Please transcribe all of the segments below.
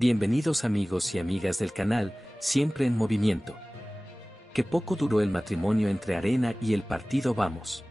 Bienvenidos amigos y amigas del canal, siempre en movimiento. Que poco duró el matrimonio entre Arena y el partido Vamos.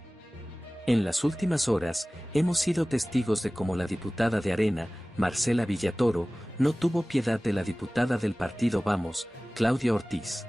En las últimas horas, hemos sido testigos de cómo la diputada de Arena, Marcela Villatoro, no tuvo piedad de la diputada del partido Vamos, Claudia Ortiz.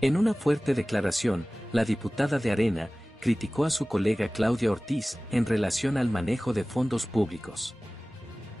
En una fuerte declaración, la diputada de Arena, criticó a su colega Claudia Ortiz en relación al manejo de fondos públicos.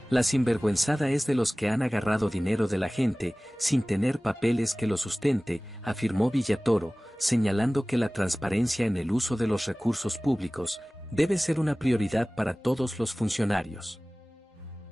La sinvergüenzada es de los que han agarrado dinero de la gente sin tener papeles que lo sustente, afirmó Villatoro, señalando que la transparencia en el uso de los recursos públicos debe ser una prioridad para todos los funcionarios.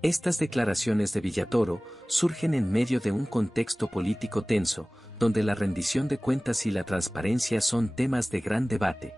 Estas declaraciones de Villatoro surgen en medio de un contexto político tenso, donde la rendición de cuentas y la transparencia son temas de gran debate.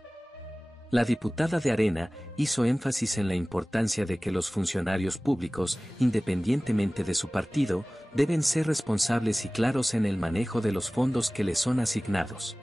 La diputada de Arena hizo énfasis en la importancia de que los funcionarios públicos, independientemente de su partido, deben ser responsables y claros en el manejo de los fondos que les son asignados.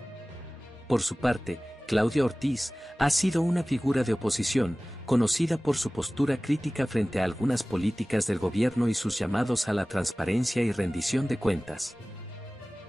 Por su parte, Claudia Ortiz ha sido una figura de oposición, conocida por su postura crítica frente a algunas políticas del gobierno y sus llamados a la transparencia y rendición de cuentas.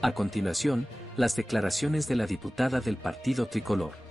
A continuación, las declaraciones de la diputada del Partido Tricolor.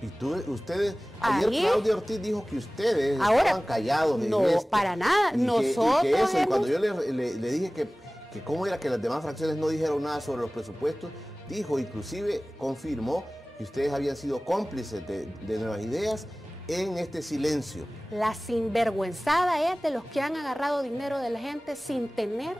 Y tú, ustedes, ayer Claudia Ortiz dijo que ustedes estaban callados. no, para nada. Nosotros. y cuando yo le, dije que, que, cómo era que las demás fracciones no dijeron nada sobre los presupuestos, dijo, inclusive confirmó que ustedes habían sido cómplices de, de nuevas ideas en este silencio. La sinvergüenzada es de los que han agarrado dinero de la gente sin tener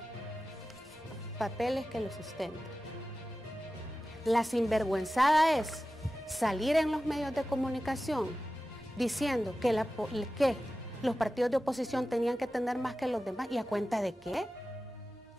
papeles que lo sustenten. La sinvergüenzada es salir en los medios de comunicación diciendo que, los partidos de oposición tenían que tener más que los demás. ¿Y a cuenta de qué?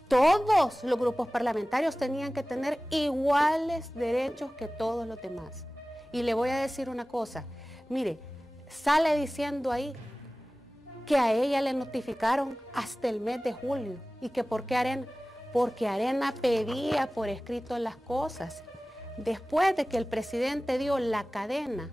Todos los grupos parlamentarios tenían que tener iguales derechos que todos los demás. Y le voy a decir una cosa. Mire, sale diciendo ahí que a ella le notificaron hasta el mes de julio. ¿Y que por qué Arena? Porque Arena pedía por escrito las cosas después de que el presidente dio la cadena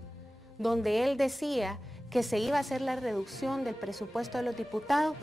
donde él decía que se iba a hacer la reducción del presupuesto de los diputados,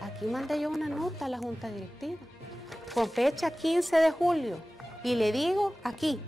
aquí mandé yo una nota a la Junta Directiva con fecha 15 de julio y le digo aquí,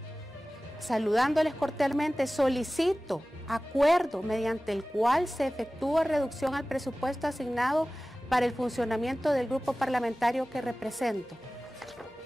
saludándoles cordialmente, solicito acuerdo mediante el cual se efectúa reducción al presupuesto asignado para el funcionamiento del grupo parlamentario que represento.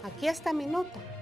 Aquí está mi nota.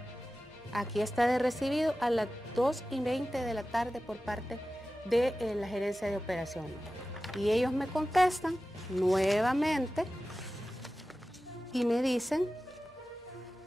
Aquí está de recibido a las 2 y 20 de la tarde por parte de eh, la gerencia de operaciones. Y ellos me contestan nuevamente y me dicen,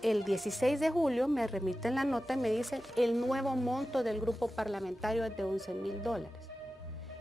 el 16 de julio me remiten la nota y me dicen el nuevo monto del grupo parlamentario es de 11 mil dólares.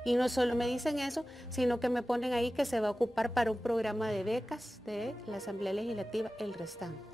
Y no solo me dicen eso, sino que me ponen ahí que se va a ocupar para un programa de becas de la Asamblea Legislativa el restante.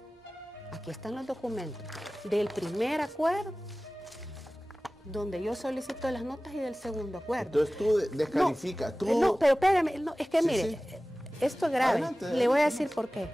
Aquí están los documentos del primer acuerdo, donde yo solicito las notas y del segundo acuerdo. Entonces tú descalificas. No, no pero espérame, es que mire, esto es grave. Le voy a decir por qué.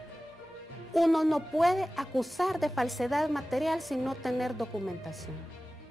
Uno no puede acusar de falsedad material sin no tener documentación.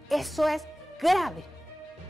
Eso es grave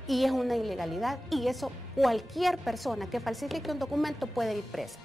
y es una ilegalidad y eso cualquier persona que falsifique un documento puede ir presa.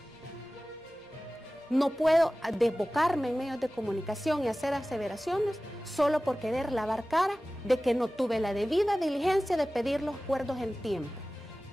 No puedo desbocarme en medios de comunicación y hacer aseveraciones solo por querer lavar cara de que no tuve la debida diligencia de pedir los acuerdos en tiempo.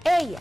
Ella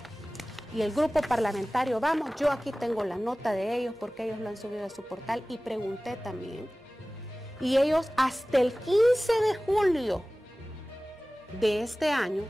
y el grupo parlamentario, vamos, yo aquí tengo la nota de ellos porque ellos lo han subido a su portal y pregunté también. Y ellos hasta el 15 de julio de este año